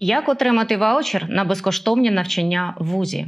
Як отримати ваучер на безкоштовні навчання в ВУЗі?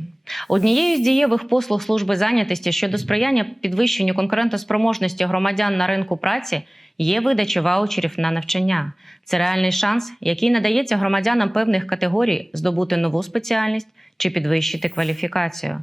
Однією з дієвих послуг служби зайнятості щодо сприяння підвищенню конкурентоспроможності громадян на ринку праці є видача ваучерів на навчання. Це реальний шанс, який надається громадянам певних категорій здобути нову спеціальність чи підвищити кваліфікацію.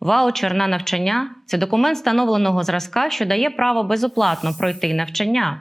Ваучер на навчання це документ встановленого зразка, що дає право безоплатно пройти навчання.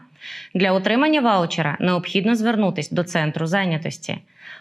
Для отримання ваучера необхідно звернутися до центру зайнятості.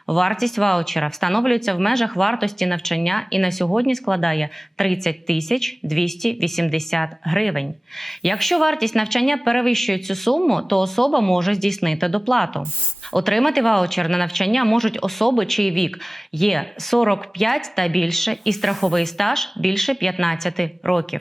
Вартість ваучера встановлюється в межах вартості навчання і на сьогодні складає 30 тисяч 280 гривень. Якщо вартість навчання перевищує цю суму, то особа може здійснити доплату. Отримати ваучер на навчання можуть особи, чий вік є 45 та більше, і страховий стаж більше 15 років.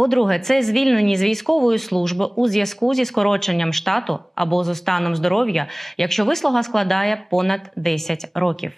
По-друге, це звільнені з військової служби у зв'язку зі скороченням штату або з станом здоров'я, якщо вислуга складає понад 10 років.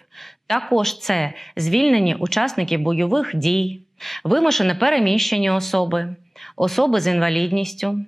Також це звільнені учасники бойових дій, вимушено переміщені особи, особи з інвалідністю,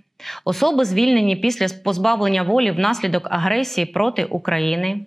особи звільнені після позбавлення волі внаслідок агресії проти України.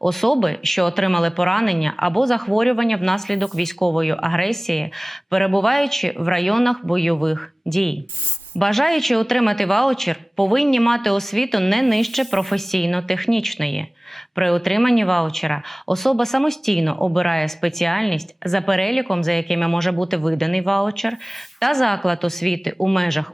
Особи, що отримали поранення або захворювання внаслідок військової агресії, перебуваючи в районах бойових дій. Бажаючи отримати ваучер, повинні мати освіту не нижче професійно-технічної. При отриманні ваучера особа самостійно обирає спеціальність за переліком, за якими може бути виданий ваучер, та заклад освіти у межах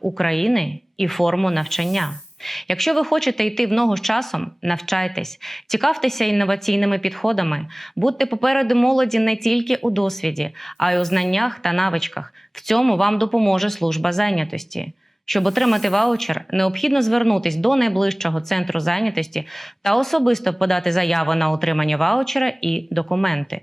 України і форму навчання. Якщо ви хочете йти в ногу з часом, навчайтесь, цікавтеся інноваційними підходами, будьте попереду молоді не тільки у досвіді, а й у знаннях та навичках. В цьому вам допоможе служба зайнятості. Щоб отримати ваучер, необхідно звернутись до найближчого центру зайнятості та особисто подати заяву на отримання ваучера і документи.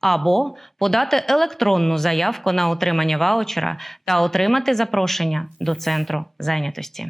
Або подати електронну заявку на отримання ваучера та отримати запрошення до центру зайнятості.